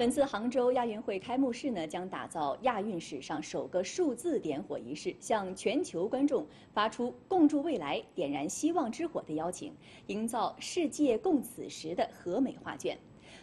本次杭州亚运会开幕式呢，将打造亚运史上首个数字点火仪式，向全球观众发出“共筑未来，点燃希望之火”的邀请，营造世界共此时的和美画卷。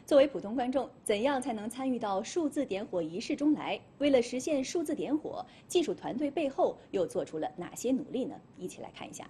作为普通观众，怎样才能参与到数字点火仪式中来？为了实现数字点火，技术团队背后又做出了哪些努力呢？一起来看一下。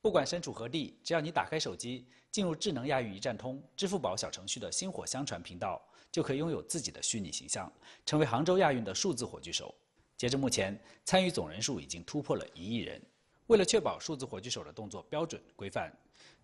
不管身处何地，只要你打开手机，进入智能亚运一站通、支付宝小程序的星火相传频道，就可以拥有自己的虚拟形象，成为杭州亚运的数字火炬手。截至目前，参与总人数已经突破了一亿人。为了确保数字火炬手的动作标准规范，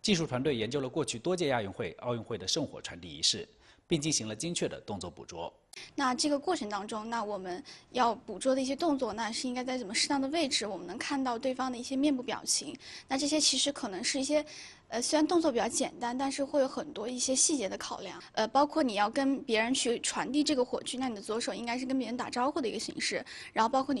技术团队研究了过去多届亚运会、奥运会的圣火传递仪式。并进行了精确的动作捕捉。那这个过程当中，那我们要捕捉的一些动作，那是应该在怎么适当的位置？我们能看到对方的一些面部表情。那这些其实可能是一些，呃，虽然动作比较简单，但是会有很多一些细节的考量。呃，包括你要跟别人去传递这个火炬，那你的左手应该是跟别人打招呼的一个形式。然后包括你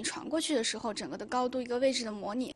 传过去的时候，整个的高度一个位置的模拟。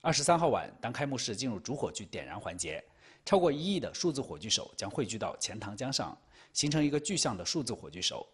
二十三号晚，当开幕式进入主火炬点燃环节，超过一亿的数字火炬手将汇聚到钱塘江上。形成一个具象的数字火炬手，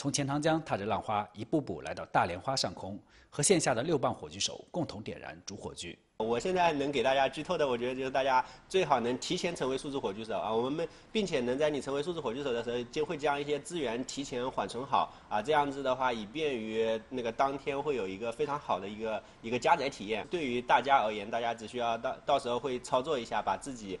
从钱塘江踏着浪花，一步步来到大莲花上空，和线下的六棒火炬手共同点燃主火炬。我现在能给大家剧透的，我觉得就是大家最好能提前成为数字火炬手啊！我们并且能在你成为数字火炬手的时候，就会将一些资源提前缓存好啊，这样子的话，以便于那个当天会有一个非常好的一个一个加载体验。对于大家而言，大家只需要到到时候会操作一下，把自己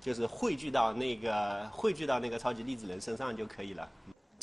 就是汇聚到那个汇聚到那个超级粒子人身上就可以了。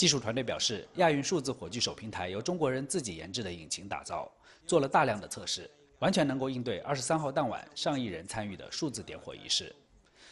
技术团队表示，亚运数字火炬手平台由中国人自己研制的引擎打造，做了大量的测试。完全能够应对二十三号当晚上亿人参与的数字点火仪式。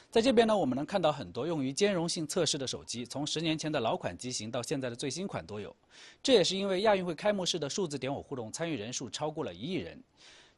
在这边呢，我们能看到很多用于兼容性测试的手机，从十年前的老款机型到现在的最新款都有。这也是因为亚运会开幕式的数字点火互动参与人数超过了一亿人。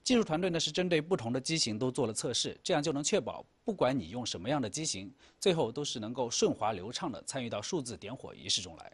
技术团队呢是针对不同的机型都做了测试，这样就能确保不管你用什么样的机型，最后都是能够顺滑流畅的参与到数字点火仪式中来。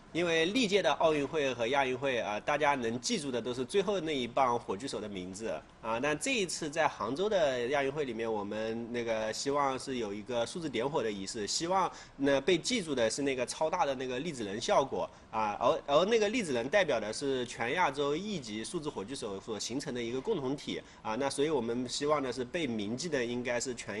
因为历届的奥运会和亚运会啊，大家能记住的都是最后那一棒火炬手的名字啊。那这一次在杭州的亚运会里面，我们那个希望是有一个数字点火的仪式，希望那被记住的是那个超大的那个粒子人效果啊。而而那个粒子人代表的是全亚洲一级数字火炬手所形成的一个共同体啊。那所以我们希望的是被铭记的应该是全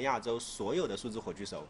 亚洲所有的数字火炬手。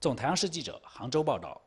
总台央视记者杭州报道。